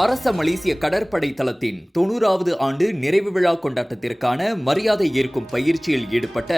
அரச மலேசிய கடற்படை தளத்தின் தொண்ணூறாவது ஆண்டு நிறைவு விழா கொண்டாட்டத்திற்கான மரியாதை ஏற்கும் பயிற்சியில் ஈடுபட்ட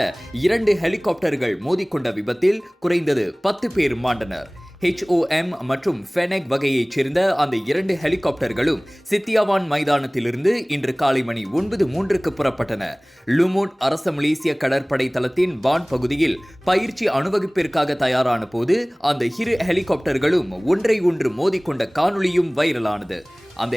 இரண்டு ஹெலிகாப்டர்கள் மோதிக்கொண்ட விபத்தில் குறைந்தது பத்து பேர் மாண்டனர். ஹெச்ஓஎம் மற்றும் ஃபெனெக் வகையைச் சேர்ந்த அந்த இரண்டு ஹெலிகாப்டர்களும் சித்தியாவான் மைதானத்திலிருந்து இன்று காலை மணி ஒன்பது மூன்றுக்கு புறப்பட்டன. லுமுட் அரச மலேசிய கடற்படை தளத்தின் வான் பகுதியில் பயிற்சி அணுவகுப்பிற்காக தயாரான போது அந்த இரு ஹெலிகாப்டர்களும் ஒன்றை ஒன்று மோதிக்கொண்ட காணொளியும் வைரலானது. அந்த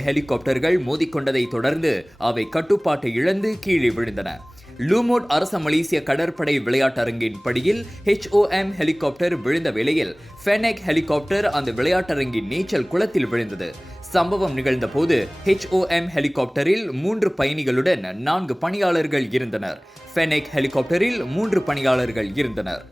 ஹெலிகாப்டர்கள் மோதிக்கொண்டதை தொடர்ந்து அவை கட்டுப்பாட்டை இழந்து கீழே விழுந்தன. லூமோட் அரச மலேசிய கடற்படை விளையாட்டரங்கின் படியில் ஹெச்ஓஎம் ஹெலிகாப்டர் விழுந்த வேளையில் ஃபெனெக் ஹெலிகாப்டர் அந்த விளையாட்டரங்கின் நீச்சல் குளத்தில் விழுந்தது. சம்பவம் நிகழ்ந்த போது ஹெச்ஓஎம் ஹெலிகாப்டரில் மூன்று பயணிகளுடன் நான்கு பணியாளர்கள் இருந்தனர். ஃபெனெக் ஹெலிகாப்டரில் மூன்று பணியாளர்கள் இருந்தனர்.